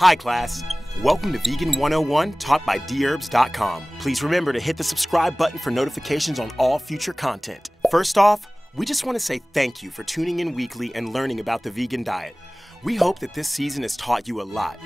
Hi, class. Welcome to Vegan 101, taught by dherbs.com. Please remember to hit the subscribe button for notifications on all future content. First off, we just want to say thank you for tuning in weekly and learning about the vegan diet. We hope that this season has taught you a lot.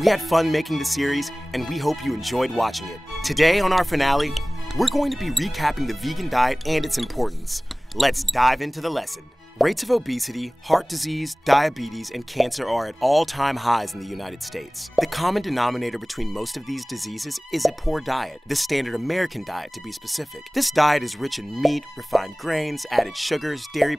We had fun making the series, and we hope you enjoyed watching it. Today, on our finale, we're going to be recapping the vegan diet and its importance. Let's dive into the lesson. Rates of obesity, heart disease, diabetes, and cancer are at all time highs in the United States. The common denominator between most of these diseases is a poor diet, the standard American diet to be specific. This diet is rich in meat, refined grains, added sugars, dairy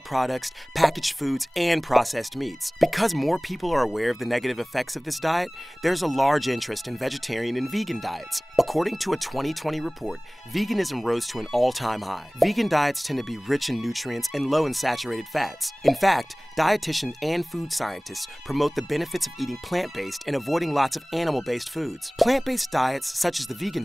products, packaged foods, and processed meats. Because more people are aware of the negative effects of this diet, there's a large interest in vegetarian and vegan diets. According to a 2020 report, veganism rose to an all time high. Vegan diets tend to be rich in nutrients and low in saturated fat fats. In fact, dietitians and food scientists promote the benefits of eating plant based and avoiding lots of animal based foods. Plant based diets, such as the vegan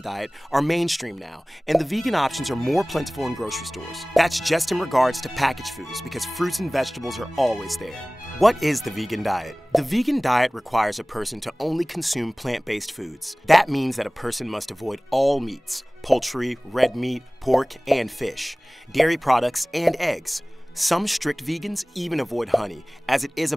diet, are mainstream now, and the vegan options are more plentiful in grocery stores. That's just in regards to packaged foods, because fruits and vegetables are always there. What is the vegan diet? The vegan diet requires a person to only consume plant based foods. That means that a person must avoid all meats poultry, red meat, pork, and fish, dairy products, and eggs. Some strict vegans even avoid honey, as it is a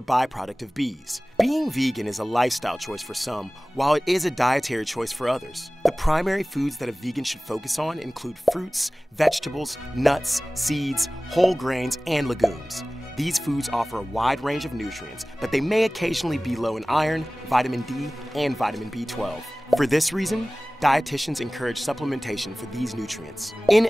byproduct of bees. Being vegan is a lifestyle choice for some, while it is a dietary choice for others. The primary foods that a vegan should focus on include fruits, vegetables, nuts, seeds, whole grains, and legumes. These foods offer a wide range of nutrients, but they may occasionally be low in iron, vitamin D, and vitamin B12. For this reason, dietitians encourage supplementation for these nutrients. In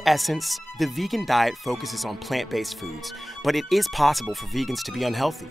essence, the vegan diet focuses on plant based foods, but it is possible for vegans to be unhealthy.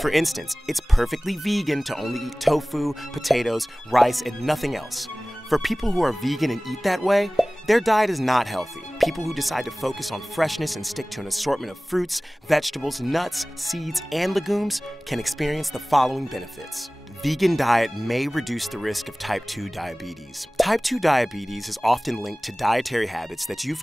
For instance, it's perfectly vegan to only eat tofu, potatoes, rice, and nothing else. For people who are vegan and eat that way, their diet is not healthy. People who decide to focus on freshness and stick to an assortment of fruits, vegetables, nuts, seeds, and legumes can experience the following benefits. Vegan diet may reduce the risk of type 2 diabetes. Type 2 diabetes is often linked to dietary habits that you've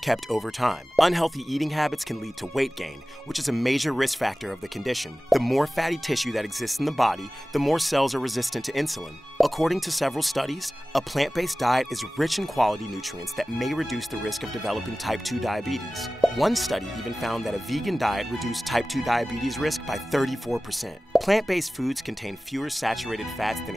kept over time. Unhealthy eating habits can lead to weight gain, which is a major risk factor of the condition. The more fatty tissue that exists in the body, the more cells are resistant to insulin. According to several studies, a plant based diet is rich in quality nutrients that may reduce the risk of developing type 2 diabetes. One study even found that a vegan diet reduced type 2 diabetes risk by 34%. Plant based foods contain fewer saturated fats than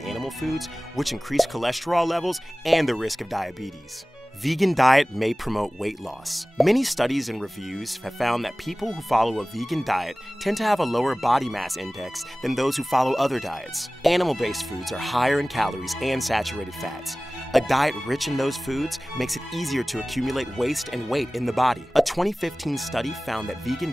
animal foods, which increase cholesterol levels and the risk of diabetes. Vegan diet may promote weight loss. Many studies and reviews have found that people who follow a vegan diet tend to have a lower body mass index than those who follow other diets. Animal based foods are higher in calories and saturated fats. A diet rich in those foods makes it easier to accumulate waste and weight in the body. A 2015 study found that vegan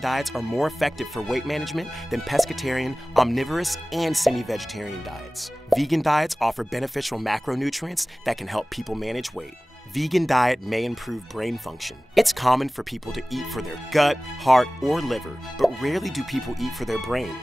diets are more effective for weight management than pescatarian, omnivorous, and semi vegetarian diets. Vegan diets offer beneficial macronutrients that can help people manage weight vegan diet may improve brain function. It's common for people to eat for their gut, heart, or liver, but rarely do people eat for their brain.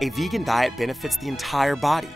A vegan diet benefits the entire body.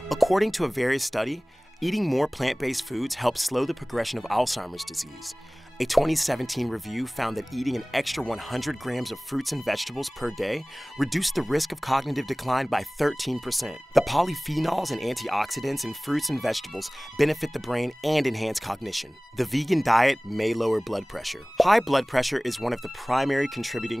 According to a various study, eating more plant-based foods helps slow the progression of Alzheimer's disease. A 2017 review found that eating an extra 100 grams of fruits and vegetables per day reduced the risk of cognitive decline by 13%. The polyphenols and antioxidants in fruits and vegetables benefit the brain and enhance cognition. The vegan diet may lower blood pressure. High blood pressure is one of the primary contributing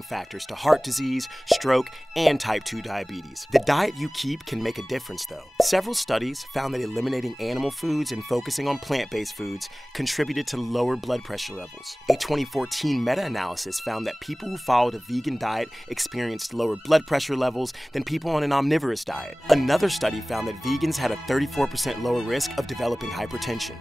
factors to heart disease, stroke, and type 2 diabetes. The diet you keep can make a difference, though. Several studies found that eliminating animal foods and focusing on plant based foods contributed to lower blood pressure levels levels. A 2014 meta analysis found that people who followed a vegan diet experienced lower blood pressure levels than people on an omnivorous diet. Another study found that vegans had a 34% lower risk of developing hypertension.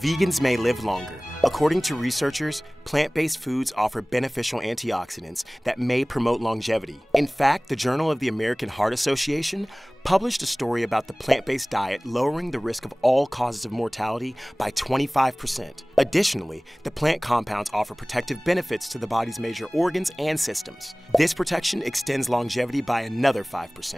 Vegans may live longer. According to researchers, plant based foods offer beneficial antioxidants that may promote longevity. In fact, the Journal of the American Heart Association published a story about the plant based diet lowering the risk of all causes of mortality by 25%. Additionally, the plant compounds offer protective benefits to the body's major organs and systems. This protection extends longevity by another 5%.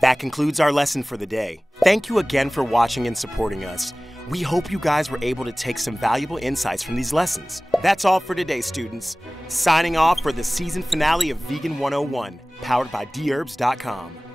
That concludes our lesson for the day. Thank you again for watching and supporting us. We hope you guys were able to take some valuable insights from these lessons. That's all for today, students. Signing off for the season finale of Vegan 101, powered by dherbs.com.